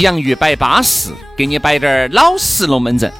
洋芋摆巴适，给你摆点儿老实龙门阵。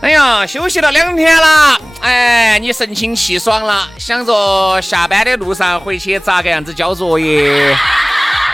哎呀，休息了两天了，哎，你神清气爽了，想着下班的路上回去咋个样子交作业？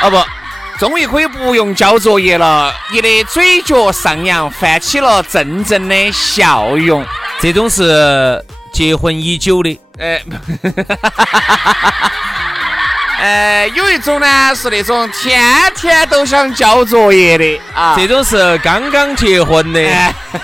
哦不，终于可以不用交作业了，你的嘴角上扬，泛起了阵阵的笑容。这种是结婚已久的，哎。哎，有一种呢是那种天天都想交作业的啊，这种是刚刚结婚的。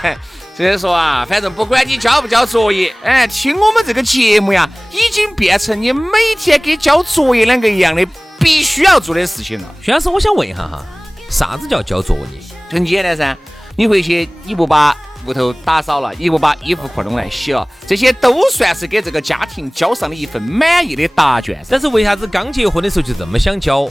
所以说啊，反正不管你交不交作业，哎，听我们这个节目呀，已经变成你每天跟交作业两个一样的必须要做的事情了。徐老师，我想问一下哈，啥子叫交作业？很简单噻，你回去你不把。屋头打扫了，也不把衣服裤弄来洗了，这些都算是给这个家庭交上了一份满意的答卷。但是为啥子刚结婚的时候就这么想交，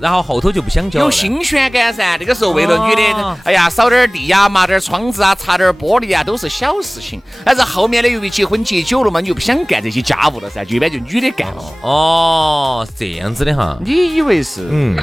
然后后头就不想交？有新鲜感噻，那个时候为了女的，哎呀，扫点地呀，抹点窗子啊，擦点玻璃啊，都是小事情。但是后面的由于结婚结久了嘛，你就不想干这些家务了噻，就一般就女的干了。哦，是这样子的哈。你以为是？嗯。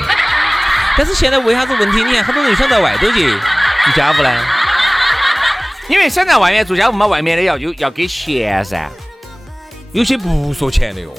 但是现在为啥子问题？你看很多人想在外头去做家务呢？因为想在外面做家务嘛，外面的要有要给钱噻，有些不说钱的哟。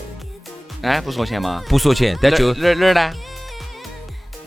哎，不说钱吗？不说钱，但就哪哪儿呢？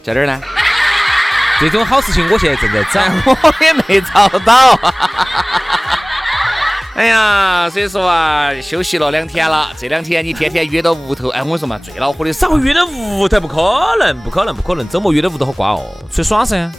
在哪儿呢？这种好事情我现在正在找，我也没找到。哎呀，所以说啊，休息了两天了，这两天你天天约到屋头，哎，我跟你说嘛，最恼火的是，约到屋头不可能，不可能，不可能，周末约到屋头好瓜哦，出去耍噻。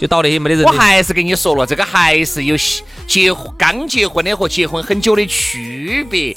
就到那些没得人。我还是跟你说了，这个还是有结刚结婚的和结婚很久的区别。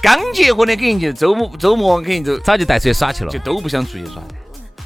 刚结婚的肯定就周末周末肯定就早就带出去耍去了，就都不想出去耍，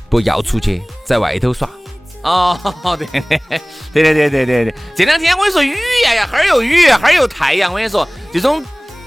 不要出去，在外头耍。哦，对对对对对对对，这两天我跟你说雨呀呀，哈儿又雨，哈儿又太阳，我跟你说这种。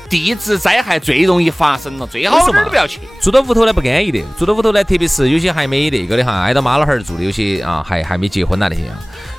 地质灾害最容易发生了，最好哪儿都不要去。住到屋头呢不安逸的，住到屋头呢，特别是有些还没那个的哈，挨到妈老汉儿住的，有些啊还还没结婚呐那些，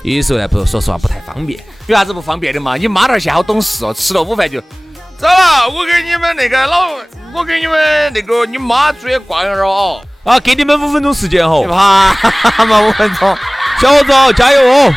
有的时候呢不说实话不太方便。有啥子不方便的嘛？你妈那儿现在好懂事哦，吃了午饭就走了。我给你们那个老，我给你们那个你妈出去逛一儿哦。啊，给你们五分钟时间哦。怕嘛五分钟，小伙子加油哦。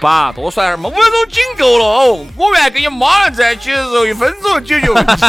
爸，多耍点嘛，五分钟仅够了哦。我原来跟你妈在一起的时候，一分钟解决问题。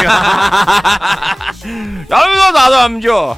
要你说咋子那么久？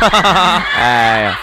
哎呀，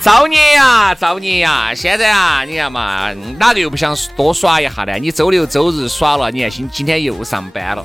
造孽呀，造孽呀！现在啊，你看嘛，哪个又不想多耍一下呢？你周六周日耍了，你看今今天又上班了。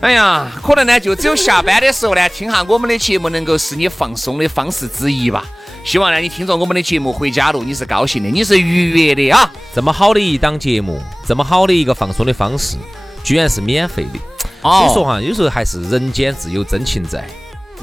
哎呀，可能呢，就只有下班的时候呢，听下我们的节目，能够是你放松的方式之一吧。希望呢，你听着我们的节目回家路，你是高兴的，你是愉悦的啊！这么好的一档节目，这么好的一个放松的方式，居然是免费的。所以说哈，有时候还是人间自有真情在，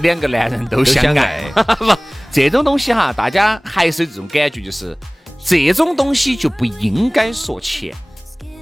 两个男人都相爱。不，这种东西哈，大家还是有这种感觉，就是这种东西就不应该说钱。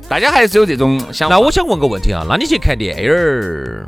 大家还是有这种想。那我想问个问题啊，那你去看电影儿？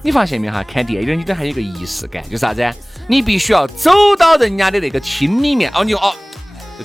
你发现没哈？看电影你都还有个仪式感，就是啥子？你必须要走到人家的那个厅里面哦，你哦，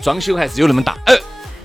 装修还是有那么大，呃，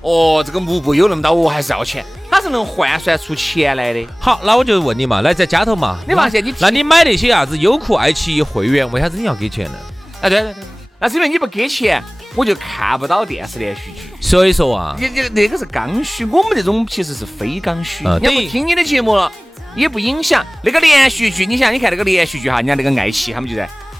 哦，这个幕布有那么大，我还是要钱，它是能换算出钱来的。好，那我就问你嘛，那在家头嘛，你发现你，那你买那些啥子优酷、爱奇艺会员，为啥子你要给钱呢？哎，对对对，那是因为你不给钱，我就看不到电视连续剧。所以说啊，你你那个是刚需，我们这种其实是非刚需。嗯你要不听你的节目了，也不影响那个连续剧。你想，你看那个连续剧哈，人家那个爱奇艺他们就在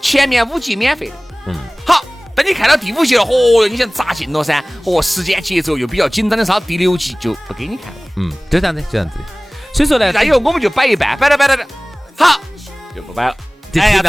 前面五集免费的，嗯，好。等你看到第五集了，嚯哟，你想咋进了噻？哦，时间节奏又比较紧张的时候，第六集就不给你看了。嗯，就这样子，就这样子。所以说呢，那以后我们就摆一半，摆了摆了，好就不摆了。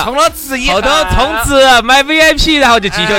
充了值以后头充值买 VIP，然后就继续听。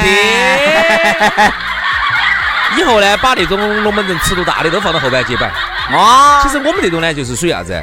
以后呢，把那种龙门阵尺度大的都放到后半截摆。啊其实我们这种呢，就是属于啥子？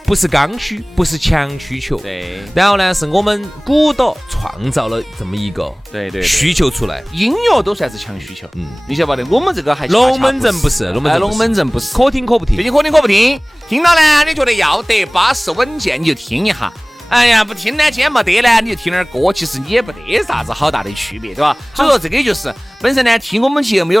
不是刚需，不是强需求。对然后呢，是我们鼓捣创造了这么一个对对，需求出来。音乐都算是强需求。嗯，你晓不得？我们这个还龙门阵不是龙门阵不是哎龙门阵不是。可听可不听最。近可听可不听，听到呢，你觉得要得巴适稳健，你就听一下。哎呀，不听呢，今天没得呢，你就听点儿歌，其实你也不得啥子好大的区别，对吧？所以说这个就是本身呢，听我们节目有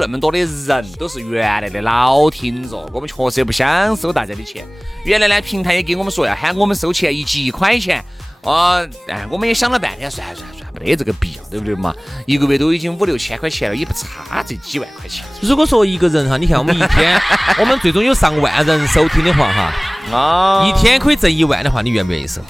那么多的人都是原来的老听众，我们确实也不想收大家的钱。原来呢，平台也给我们说要喊我们收钱一集一块钱。哦，哎，我们也想了半天，算算算了，没得这个必要，对不对嘛？一个月都已经五六千块钱了，也不差这几万块钱。如果说一个人哈，你看我们一天，我们最终有上万人收听的话哈，啊一天可以挣一万的话，你愿不愿意收？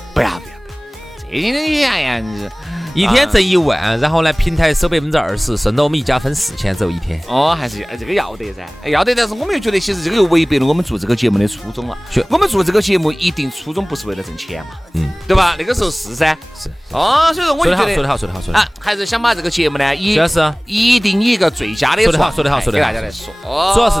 不要不要不要，这些东西哎呀，你一天挣一万，然后呢，平台收百分之二十，剩到我们一家分四千走一天。哦，还是哎这个要得噻，哎要得，但是我们又觉得其实这个又违背了我们做这个节目的初衷了是。我们做这个节目一定初衷不是为了挣钱嘛，嗯，对吧？那个时候是噻，是哦，所以说我说得好，就觉得说得好，说得好，说得好啊。，还是想把这个节目呢，以主要是，一定以一个最佳的说得好说得好说得好给大家来说，哦主要是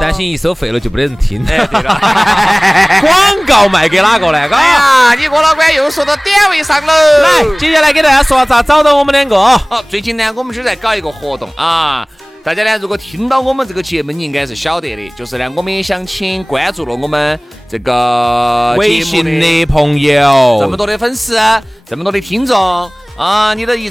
担心一收费了就没得人听。哎，对了，广告卖给哪个呢？哎嘎。呀，你郭老倌又说到点位上了，来，接下来给大家说下咋找到我们两个啊？好，最近呢，我们就在搞一个活动啊。大家呢，如果听到我们这个节目，你应该是晓得的。就是呢，我们也想请关注了我们这个微信的朋友这么，多的粉丝，这么多的听众啊，你都一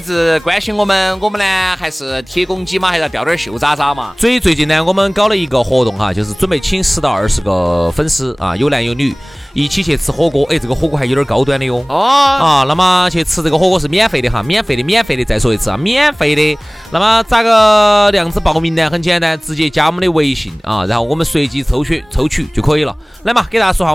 直关心我们，我们呢还是铁公鸡嘛，还是要掉点秀渣渣嘛。所以最近呢，我们搞了一个活动哈，就是准备请十到二十个粉丝啊，有男有女，一起去吃火锅。哎，这个火锅还有点高端的哟。哦，啊，那么去吃这个火锅是免费的哈，免费的，免费的。再说一次啊，免费的。那么咋个样子报名呢？很简单，直接加我们的微信啊，然后我们随机抽取抽取就可以了。来嘛，给大家说下我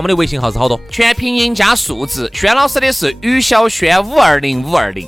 们的微信号是好多。全拼音加数字。轩老师的是于小轩五二零五二零，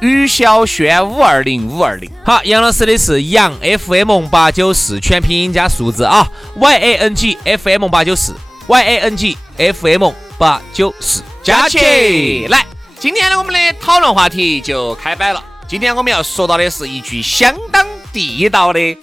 于小轩五二零五二零。好，杨老师的是杨 FM 八九四，全拼音加数字啊，Y A N G F M 八九四，Y A N G F M 八九四，加起来。今天呢，我们的讨论话题就开摆了。今天我们要说到的是一句相当地道的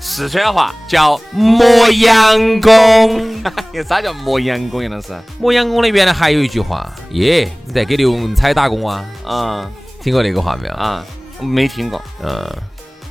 四川话，叫磨洋工。啥叫磨洋工？杨老师？磨洋工的原来还有一句话，耶，你在给刘文彩打工啊？啊听过那个话没有？啊，没听过。嗯，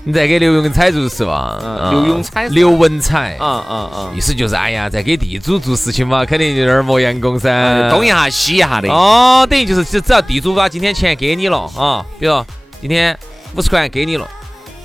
你在给刘永彩做事吧？嗯刘永彩刘文彩。嗯嗯嗯！意思就是，哎呀，在给地主做事情嘛，肯定有点儿磨洋工噻。呃东一下西一下的。哦，等于就是只只要地主把今天钱给你了啊，比如今天五十块给你了，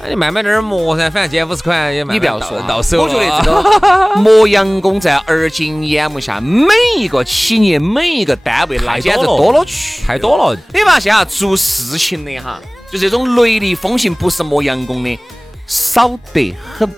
那你慢慢在那儿磨噻，反正今天五十块也慢慢你不要说到到手我觉得这个 磨洋工在而今眼目下，每一个企业、每一个单位，那太简直多了去太多。了。你发现啊，做事情的哈，就这种雷厉风行，不是磨洋工的少得很。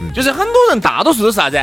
嗯就是很多人大多数都是啥子？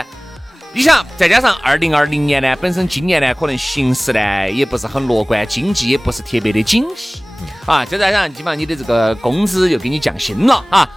你想，再加上二零二零年呢，本身今年呢，可能形势呢也不是很乐观，经济也不是特别的景气嗯啊，再加上基本上你的这个工资又给你降薪了啊，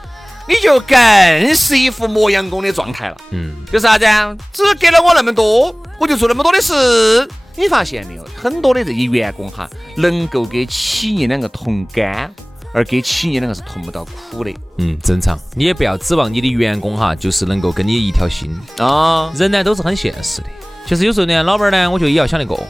你就更是一副磨洋工的状态了。嗯，就是啥子啊？只给了我那么多，我就做那么多的事。你发现没有？很多的这些员工哈，能够给企业两个同甘，而给企业两个是同不到苦的嗯，正常。你也不要指望你的员工哈，就是能够跟你一条心。啊。人呢都是很现实的。其实有时候呢，老板呢，我觉得也要想得过，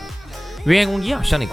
员工也要想那个。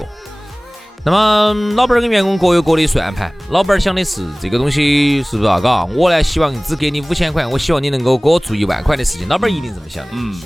那么，老板跟员工各有各的算盘。老板想的是这个东西是不是啊？嘎，我呢希望只给你五千块，我希望你能够给我做一万块的事情。老板一定这么想的，嗯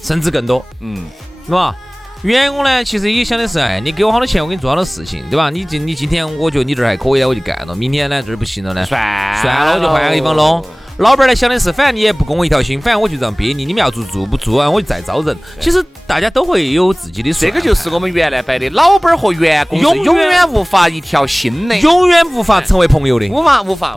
甚至更多，嗯，是吧？员工呢，其实也想的是，哎，你给我好多钱，我给你做好多事情，对吧？你今你今天我觉得你这儿还可以了，我就干了。明天呢这儿不行了呢，算算了，我就换个地方弄。老板呢想的是，反正你也不跟我一条心，反正我就这样憋你，你们要做做，不做啊我就再招人。其实大家都会有自己的，这个就是我们原来摆的，老板和员工永远永远无法一条心的，永远无法成为朋友的，无法无法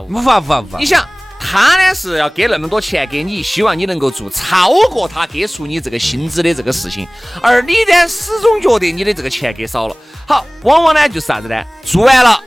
无法。无法无法无法你。想，他呢是要给那么多钱给你，希望你能够做超过他给出你这个薪资的这个事情，而你呢始终觉得你的这个钱给少了。好，往往呢就是啥子呢？做完了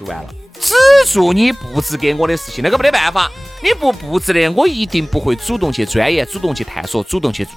就完了，只做你布置给我的事情，那个没得办法，你不布置的，我一定不会主动去钻研、主动去探索、主动去做，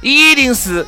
一定是。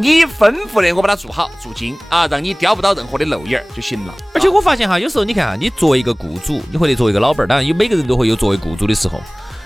你吩咐的，我把它做好做精啊，让你叼不到任何的漏眼儿就行了。而且我发现哈，有时候你看啊，你作为一个雇主，你或者作为一个老板儿，当然有每个人都会有作为雇主的时候。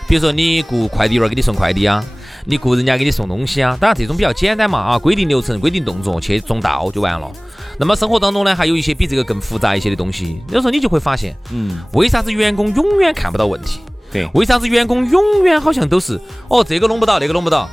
比如说你雇快递员给你送快递啊，你雇人家给你送东西啊，当然这种比较简单嘛啊，规定流程、规定动作去种稻就完了。那么生活当中呢，还有一些比这个更复杂一些的东西，有时候你就会发现，嗯，为啥子员工永远看不到问题？对为啥子员工永远好像都是哦，这个弄不到，那个弄不到，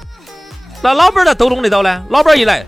那老板儿呢都弄得到呢？老板儿一来。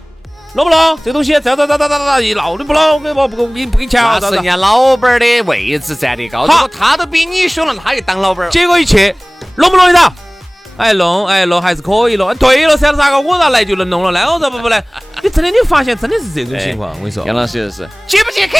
弄不弄？这东西这样这样这样这这一闹，你不弄，我不给不给不给钱啊！那是人家老板儿的位置站得高，如好果他都比你凶了，他就当老板儿。结果一去，弄不弄得到？哎，弄，哎，弄还是可以弄。对了噻，咋个我咋来就能弄了呢？我咋不不来？你真的，你发现真的是这种情况，我跟你说，杨老师就是接不接客？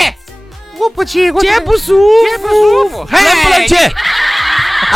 我不接，我接不舒接不舒服，能不能接？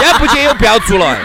要不接又不要做了，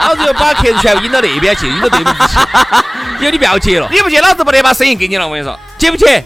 老子又把客人全部引到那边去，引到对面去。以后你不要接了，你不接，老子不得把生意给你了。我跟你说，接不接？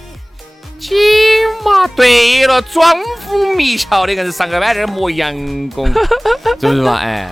接嘛。对了，装疯迷窍的，硬是上个班在磨洋工，是不是嘛？哎，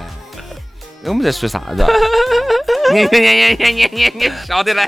我们在说啥子？你你你你你你你晓得嘞？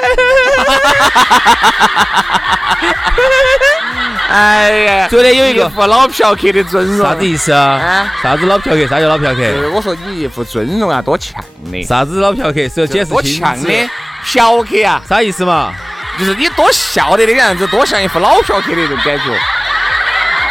哎呀，昨天有一个副老嫖客的尊容，啥子意思啊？啥子老嫖客？啥叫老嫖客？我说你一副尊容啊，多呛的，啥子老嫖客？是要解释清楚呛的嫖客啊，啥意思嘛？就是你多笑的那个样子，多像一副老嫖客的那种感觉。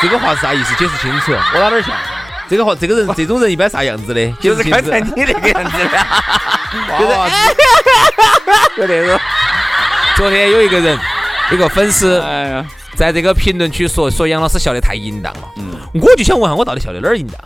这个话是啥意思？解释清楚。我哪点像？这个话，这个人，这种人一般啥样子的？就是刚才你那个样子的，就是就那种。昨天有一个人，有个粉丝哎呀，在这个评论区说说杨老师笑得太淫荡了。嗯，我就想问下，我到底笑的哪儿淫荡？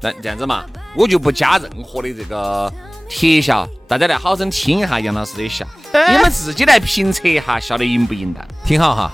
那这样子嘛，我就不加任何的这个特效，大家来好生听一下杨老师的笑，哎你们自己来评测一下笑的淫不淫荡。听好哈，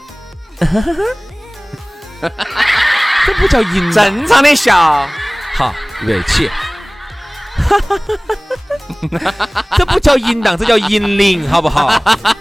这不叫淫，正常的笑，好，预备起。这不叫淫荡，这叫银铃，好不好？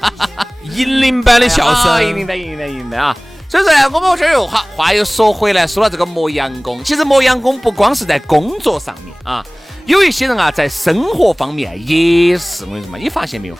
银铃般的笑啊声。明白明白明白啊。所以说呢，我们这儿又话话又说回来，说到这个磨洋工，其实磨洋工不光是在工作上面啊，有一些人啊，在生活方面也是，我跟你说嘛，你发现没有？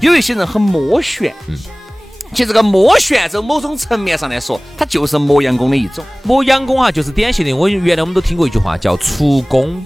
有一些人很摸旋，嗯，其实这个摸旋，从某种层面上来说，它就是磨洋工的一种。磨洋工哈，就是典型的。我原来我们都听过一句话，叫“出工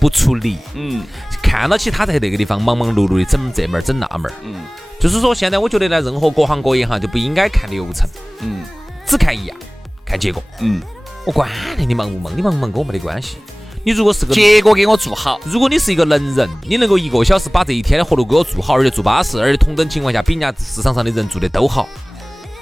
不出力”。嗯看到起他在那个地方忙忙碌碌的整这门儿整那门儿，嗯就是说现在我觉得呢，任何各行各业哈就不应该看流程，嗯只看一样，看结果。嗯，我管你你忙不忙，你忙不忙跟我没得关系。你如果是个结果给我做好。如果你是一个能人，你能够一个小时把这一天的活路给我做好，而且做巴适，而且同等情况下比人家市场上的人做的都好，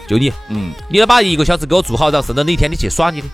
就你，嗯，你要把一个小时给我做好，然后剩到哪天你去耍你的，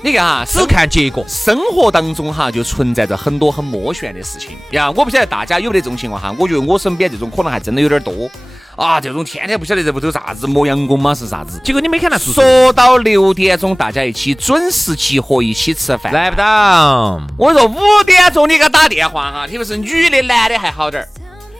你看哈，只看结果。生活当中哈，就存在着很多很摸旋的事情呀。我不晓得大家有没得这种情况哈，我觉得我身边这种可能还真的有点多啊。这种天天不晓得在屋头啥子磨洋工嘛是啥子。结果你没看到，说到六点钟，大家一起准时集合一起吃饭，来不到。我说五点钟你给他打电话哈，特别是女的，男的还好点儿，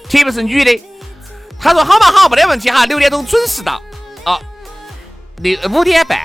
特别是女的，他说好嘛好，没得问题哈，六点钟准时到啊，六五点半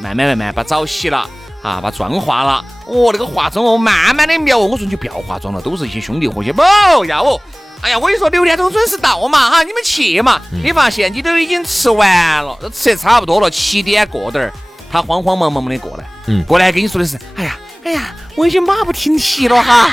慢慢慢慢把澡洗了啊，把妆化了，哦那个化妆哦慢慢的描哦，我说你就不要化妆了，都是一些兄弟伙些，不要哦。哎呀，我跟你说，六点钟准时到嘛，哈，你们去嘛。你发现你都已经吃完了，都吃得差不多了，七点过点儿，他慌慌忙忙的过来，嗯过来跟你说的是，哎呀，哎呀，我已经马不停蹄了哈。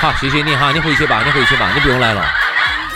好，谢谢你哈，你回去吧，你回去吧，你不用来了。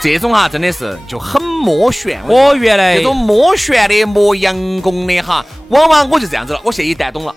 这种哈真的是就很摸旋。我原来这种摸旋的、磨洋工的哈，往往我就这样子了。我现在一旦懂了，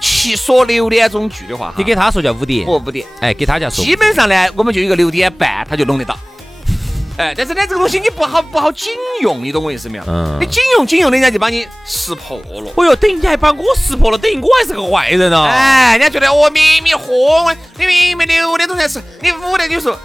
七说六点钟聚的话，你给他说叫五点，我五点，哎，给他叫说基本上呢，我们就有一个六点半，他就弄得到。哎，但是呢，这个东西你不好不好警用，你懂我意思没有？嗯你警用警用，人家就把你识破了。哎呦，等于你还把我识破了，等于我还是个坏人啊！哎，人家觉得我明明喝我，你明明六点钟才吃，你五点就说，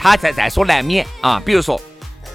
他在在所难免啊。比如说，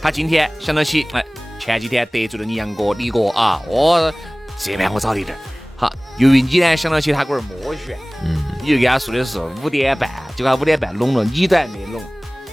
他今天想到起，哎，前几天得罪了你杨哥、李哥啊，我这边我找了一点儿。好，由于你呢想到起他龟儿摸旋，嗯，你就给他说的是五点半，结果他五点半拢了，你都还没拢，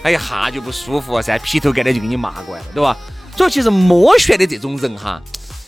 他一下就不舒服了噻，劈头盖脸就给你骂过来了，对吧？所以其实摸旋的这种人哈，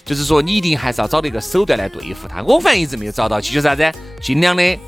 就是说你一定还是要找到一个手段来对付他。我反正一直没有找到，就是啥子，尽量的呃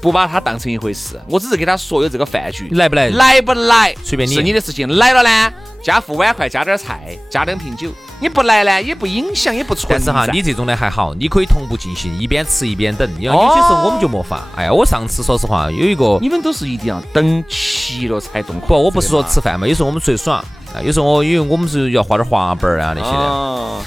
不把它当成一回事，我只是给他说有这个饭局，来不来？来不来随便你是你的事情。来了呢，加副碗筷，加点菜，加两瓶酒。你不来呢，也不影响，也不存在。但是哈，你这种呢还好，你可以同步进行，一边吃一边等。因为哦有些时候我们就没法。哎呀，我上次说实话有一个，你们都是一定要等齐了才动筷。不，我不是说吃饭嘛，有时候我们出去耍，啊，有时候我因为我们是要滑点滑板啊那些的，哦，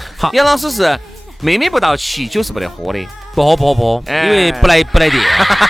好杨老师是妹妹不到齐，酒是不得喝的。不喝不喝不喝，哎因为不来不来电，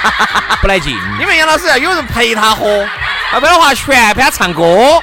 不来劲。因为杨老师要有人陪他喝，要不然的话全陪他唱歌。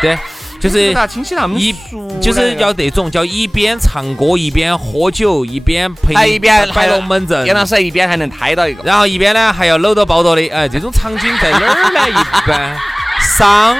对，就是亲戚他们一熟就是要那种叫一边唱歌一边喝酒一边陪还一边摆龙门阵，杨老师一边还能拍到一个。然后一边呢还要搂到抱到的，哎，这种场景在哪儿呢？一般商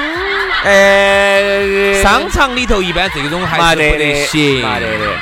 呃，商场里头一般这种还是不得行。没得的，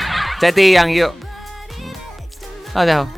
在德阳有。好，然后。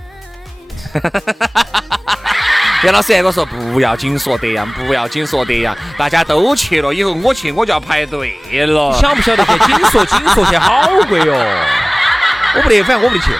杨老师还跟我说不要紧说德阳，不要紧说德阳，大家都去了，以后我去我就要排队了。晓不晓得去紧说紧说去好贵哟？我不得，反正我不得去。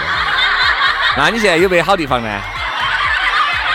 那你现在有没有好地方呢？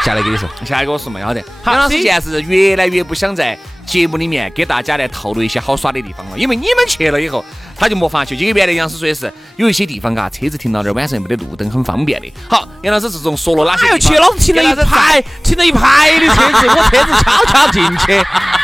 下来给你说，下来给我说嘛，要得。好杨老师现在是越来越不想在节目里面给大家来透露一些好耍的地方了，因为你们去了以后，他就没法去。就跟原来杨老师说的是，有一些地方嘎，车子停到那儿晚上又没得路灯，很方便的。好，杨老师自从说了哪些哎呦，去，老子停了一排，停了一排的车子，我车子悄悄进去，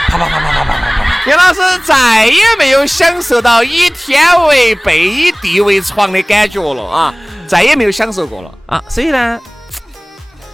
啪啪啪啪啪啪啪杨老师再也没有享受到以天为被，以地为床的感觉了啊，再也没有享受过了。啊，所以呢，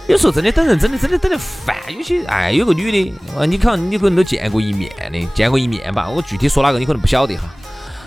有时候真的等人，真的真的等得烦。有些哎，有个女的，啊，你可能你可能都见过一面的，见过一面吧。我具体说哪个你可能不晓得哈。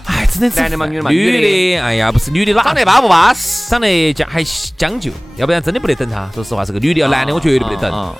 哎，真的男的嘛女的嘛女女的，哎呀，不是女的哪长得巴不巴适？长得将还将就，要不然真的不得等她。说实话，是个女的，要男的我绝对不得等。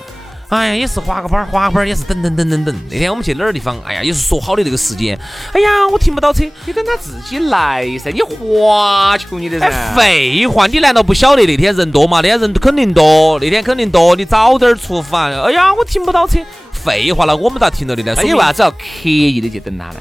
啊哎呀，也是滑个板儿，滑个板儿也是等等等等等。那天我们去哪儿地方？哎呀，也是说好的这个时间。哎呀，我停不到车。你等他自己来噻，你滑求你的噻。哎，废话，你难道不晓得那天人多吗？那天人肯定多，那天肯定多，你早点出发。哎呀，我停不到车。废话了，我们咋停到的呢？说明那你为啥子要刻意的去等他呢？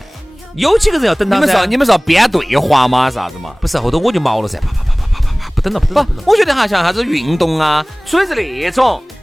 有几个人要等他你们说你们说编对话吗？啥子嘛？不是后头我就毛了噻，啪啪啪啪啪啪啪，不等了，不等了，不，我觉得哈，像啥子运动啊，属于是那种，比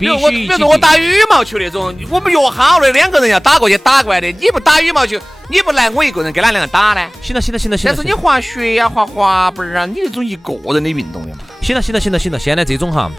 必如我，比如说我打羽毛球那种，我们约好了两个人要打过去打过来的，你不打羽毛球，你不来，我一个人跟哪两个打呢？行了行了行了行了。但是你滑雪呀、滑滑板啊，你那种一个人的运动的嘛，行了行了行了行了，现在这种哈，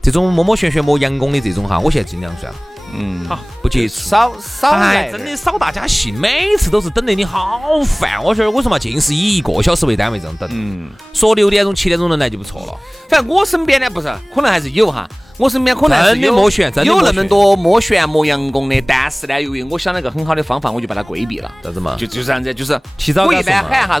这种摸摸旋旋摸阳光的这种哈，我现在尽量算了，嗯，好不接触。少少来哎，真的少大家信，每次都是等得你好烦。我觉得为什么尽是以一个小时为单位这样等，嗯，说六点钟七点钟能来就不错了。反正我身边呢不是，可能还是有哈。我身边可能真的摸旋真的有那么多摸旋摸阳光的，但是呢，由于我想了个很好的方法，我就把它规避了。啥子嘛？就就是这样子，就是提早我一般喊哈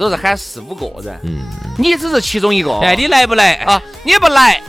都是喊四五个人，嗯，你只是其中一个。哎，你来不来？啊，你不来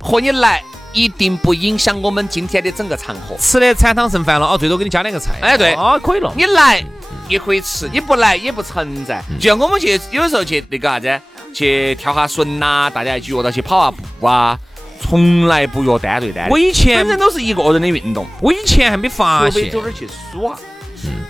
和你来，一定不影响我们今天的整个场合。吃的残汤剩饭了哦，最多给你加两个菜。哎对哦，可以了。你来也可以吃，你不来也不存在。嗯就像我们去有时候去那个啥子，去跳下绳呐，大家一起约到去跑下步啊，从来不约单对单。我以前本身都是一个人的运动，我以前还没发现，走哪儿去耍。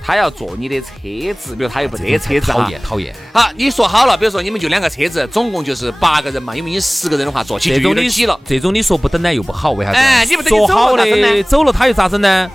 他要坐你的车子，比如他又不得车子讨厌讨厌。好，你说好了，比如说你们就两个车子，总共就是八个人嘛，因为你十个人的话坐起就有这种你点挤了。这种你说不等呢又不好，为啥子？哎你不等你走了咋整呢走了他又咋整呢？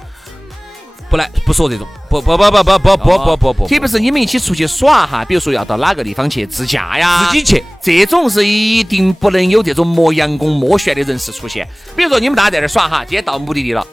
不来不说这种，不不不不不不不不不不，特别是你们一起出去耍哈，比如说要到哪个地方去自驾呀，自己去。这种是一定不能有这种磨洋工摸旋的人士出现。比如说你们大家在这儿耍哈，今天到目的地了，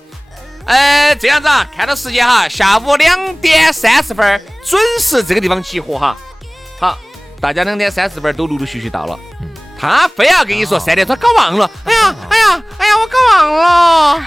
呃，这样子啊，看到时间哈，下午两点三十分儿准时这个地方集合哈。好，大家两点三十分儿都陆陆续续到了，他非要跟你说三点，他搞忘了，哎呀，哎呀，哎呀，我搞忘了。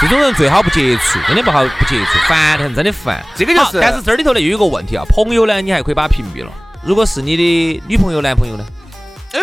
这种人最好不接触，真的不好不接触，烦得很，真的烦。这个就是但是这里头呢又有一个问题啊，朋友呢你还可以把他屏蔽了。如果是你的女朋友、男朋友呢？哎，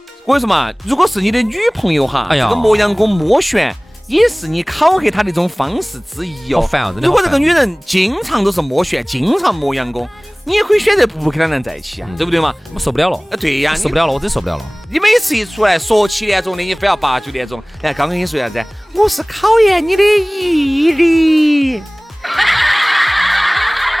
我跟你说嘛，如果是你的女朋友哈，哎呀这个磨洋工摸旋也是你考核她的一种方式之一哦。如果这个女人经常都是摸旋，经常磨洋工，你也可以选择不跟她男在一起啊，对不对嘛？我受不了了，啊，对呀，受不了了，我真受不了了。你每次一出来说七点钟的，你非要八九点钟。哎，刚跟你说啥子？我是考验你的毅力。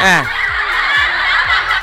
哎，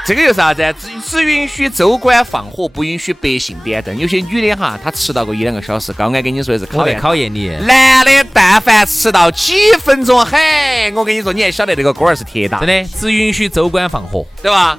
这个又啥子？只只允许州官放火，不允许百姓点灯。有些女的哈，她迟到个一两个小时，刚刚跟你说的是考验。考验你，男的但凡迟到几分钟，嘿，我跟你说，你还晓得那个锅儿是铁打真，的只允许州官放火。对吧？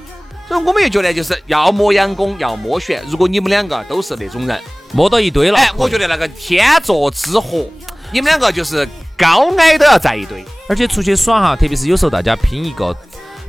所以我们又觉得就是要磨洋工，要摸旋。如果你们两个都是那种人，摸到一堆了，哎，我觉得那个天作之合，你们两个就是高矮都要在一堆。而且出去耍哈，特别是有时候大家拼一个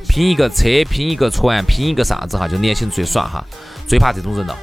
拼一个车，拼一个船，拼一个啥子哈，就年轻人出去耍哈，最怕这种人了。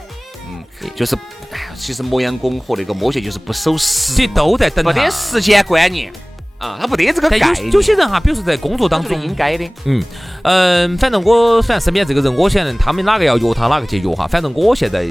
嗯，就是，哎呀，其实磨洋工和那个摸鞋就是不守时这，都在等不得时间观念啊，他不得这个概但念。有有些人哈，比如说在工作当中应中，该的，嗯嗯，反正我反正身边这个人，我现在他们哪个要约他，哪个去约哈。反正我现在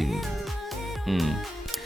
嗯。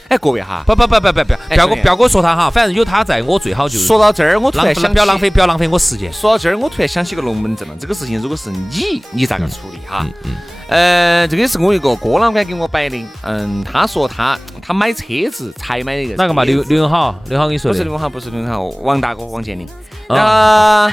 哎，各位哈，不不不不不不，不要跟不要跟我说他哈，反正有他在我最好就是说到这儿，我突然想不要浪费不要浪费我时间。说到这儿，我突然想起个龙门阵了。这个事情如果是你，你咋个处理哈？嗯呃，这个是我一个哥老倌给我摆的。嗯，他说他他买车子才买的一个哪个嘛？刘刘永好，刘永好跟你说的不是刘，永好，不是刘永好，王大哥王健林。啊啊，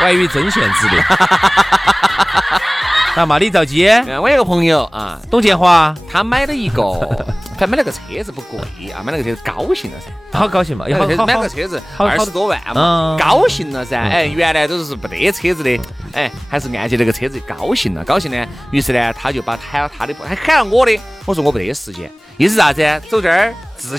我还以为真线之恋。那嘛，李兆基、我有个朋友啊，董建华，他买了一个，他买了个车子不贵啊，买了个车子高兴了噻。好高兴嘛！好好买个车子二十多万嘛嗯，高兴了噻。哎，原来都是不得车子的，哎，还是按揭那个车子高兴了，高兴呢。于是呢，他就把喊了他的，还喊了我的。我说我不得时间，意思啥子？走这儿自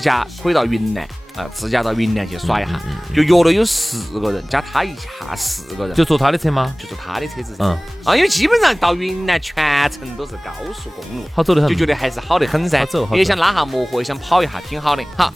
驾可以到云南啊，自驾到云南去耍一下，就约了有四个人，加他一下四个人，就坐他的车吗？就坐他的车子噻。嗯，啊，因为基本上到云南全程都是高速公路，好走得很。就觉得还是好得很噻好走也想拉下磨合，也想跑一下，挺好的。好，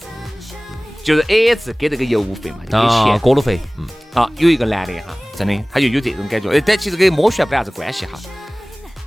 就是 A 字给这个油费嘛，就给啊，钱。过路费，嗯，啊，有一个男的哈，真的，他就有这种感觉。哎，但其实跟摸旋没啥子关系哈。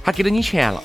他给了你钱了，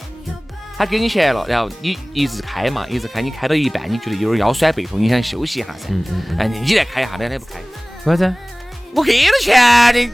他给你钱了，然后你一直开嘛，一直开，你开到一半，你觉得有点腰酸背痛，你想休息一下噻。嗯嗯嗯哎，你来开一下，两天不开。为啥子？我给了钱的，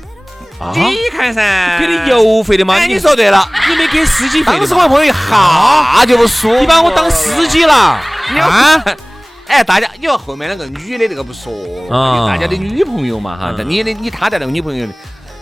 啊你看噻，给的。油费的嘛？哎，你说对了。你没给司机费当的吗？时我朋友一下就不舒服，你把我当司机了你啊？哎，大家，你说后面那个女的那个不说了，啊大家的女朋友嘛哈，嗯但你的你他带那个女朋友的，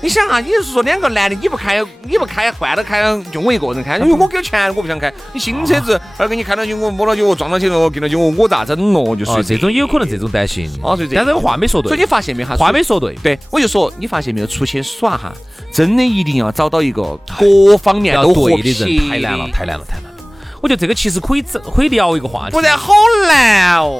你想啊，你是说两个男的，你不开，你不开，换了开，就我一个人开，因为我给钱，我不想开。你新车子，二给你开到起，我摸到起，我撞到起了，跟到起，我我咋整咯？就是哦，这种也有可能这种担心。哦所以这但这个话没说对，所以你发现没有哈？话没说对。对，我就说你发现没有，出去耍哈，真的一定要找到一个各方面都合对的人太难了，太难了，太难了。我觉得这个其实可以整，可以聊一个话题，不然好难哦。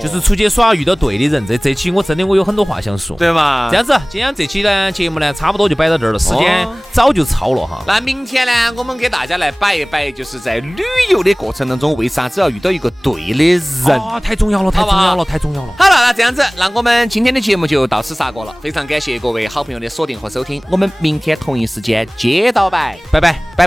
就是出去耍遇到对的人。这这期我真的我有很多话想说。对嘛？这样子，今天这期呢节目呢差不多就摆到这儿了，时间哦早就超了哈。那明天呢，我们给大家来摆一摆，就是在旅游的过程当中，为啥子要遇到一个对的人？啊，太重要了，太重要了，太重要了。好了，那这样子，那我们今天的节目就到此煞过了。非常感谢各位好朋友的锁定和收听，我们明天同一时间接到摆，拜拜。拜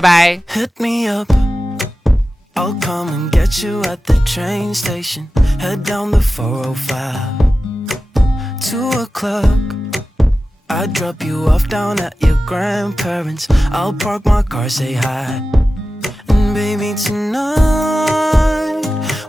拜。Hit me up. I'll come and get you at the train station. Head down the 405. Two o'clock. I drop you off down at your grandparents. I'll park my car, say hi. And baby, tonight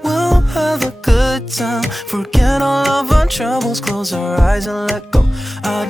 we'll have a good time. Forget all of our troubles, close our eyes and let go. I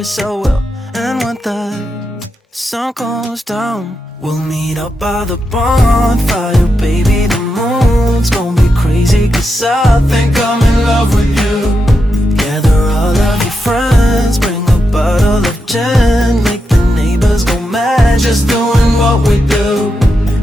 I so well. And when the sun goes down, we'll meet up by the bonfire, baby. The moon's gonna be crazy, cause I think I'm in love with you. Gather all of your friends, bring a bottle of gin, make the neighbors go mad, just doing what we do.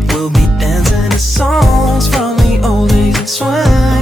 We'll be dancing to songs from the old days and swing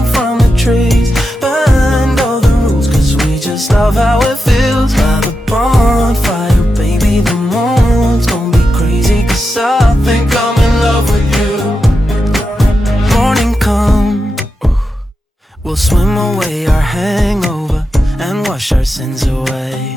We'll swim away our hangover and wash our sins away.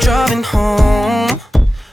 Driving home,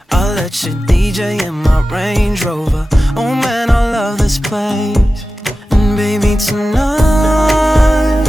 I'll let you DJ in my Range Rover. Oh man, I love this place. And baby, tonight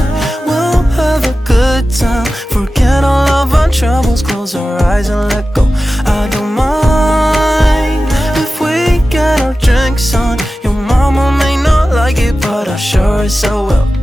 we'll have a good time. Forget all of our troubles, close our eyes and let go. I don't mind if we get our drinks on. Your mama may not like it, but I sure so will.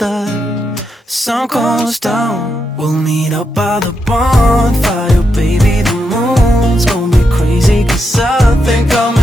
The sun goes down, we'll meet up by the bonfire, baby. The moon's gonna be crazy, cause I think I'm